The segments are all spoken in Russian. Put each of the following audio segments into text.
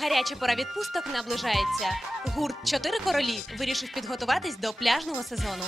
Гаряча пора відпусток наближається. Гурт Чотири королі вирішив підготуватись до пляжного сезону.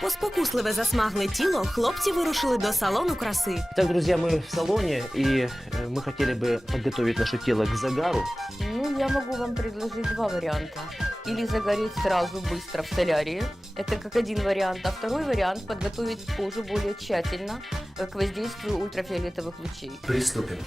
По засмагле тіло хлопці вирушили до салону краси. Так, друзья, мы в салоне, и э, мы хотели бы подготовить наше тело к загару. Ну, я могу вам предложить два варианта. Или загореть сразу быстро в солярии, это как один вариант, а второй вариант подготовить кожу более тщательно э, к воздействию ультрафиолетовых лучей. Приступим.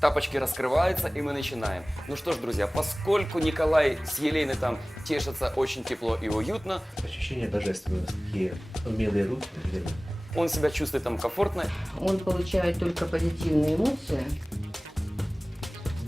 Тапочки раскрываются, и мы начинаем. Ну что ж, друзья, поскольку Николай с Еленой там тешатся очень тепло и уютно, Ощущение божественное, такие умелые руки. наверное. он себя чувствует там комфортно, Он получает только позитивные эмоции.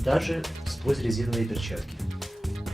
Даже сквозь резиновые перчатки.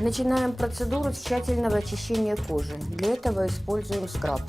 Начинаем процедуру с тщательного очищения кожи. Для этого используем скраб.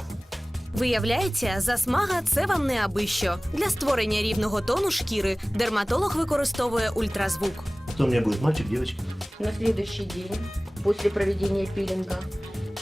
Виявляється, засмага це вам не аби що. Для створення рівного тону шкіри дерматолог використовує ультразвук. Кто у меня будет, мальчик, девочка? На следующий день, после проведения пилинга,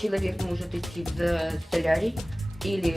человек может идти в солярий или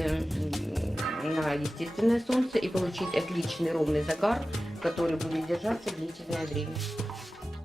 м, на естественное солнце и получить отличный ровный загар, который будет держаться длительное время.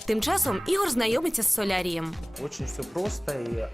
Тим часом Ігор знайомиться з солярієм. Очень все просто и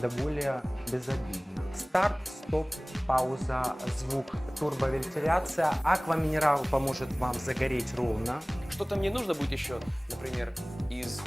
да более безобидно. Старт, стоп, пауза, звук, турбовентиляция. Акваминерал поможет вам загореть ровно. что-то мне нужно будет еще, например, из...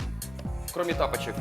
Кроме тапочек.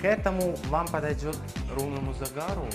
К этому вам подойдет ровному загару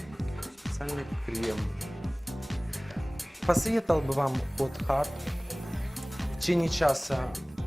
специальный крем. Посоветовал бы вам Hot Heart. В течение часа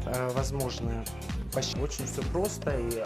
э, возможно почти очень все просто и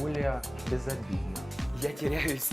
более безобидно. Я теряюсь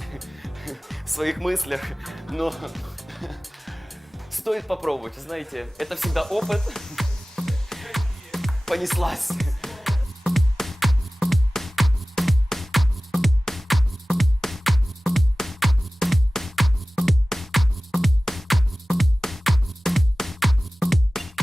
в своих мыслях, но стоит попробовать, знаете, это всегда опыт. Понеслась.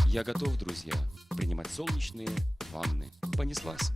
Я готов, друзья, принимать солнечные ванны. Понеслась.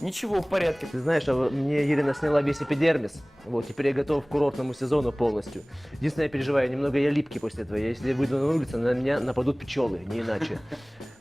Ничего, в порядке. Ты знаешь, а мне Елена сняла весь эпидермис. Вот, теперь я готов к курортному сезону полностью. Единственное, я переживаю, немного я липкий после этого. Я, Если я выйду на улицу, на меня нападут пчелы, не иначе.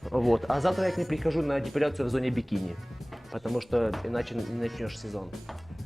Вот. А завтра я к ней прихожу на депиляцию в зоне бикини. Потому что иначе не начнешь сезон.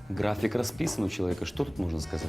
График расписан у человека, что тут можно сказать?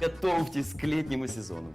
Готовьтесь к летнему сезону.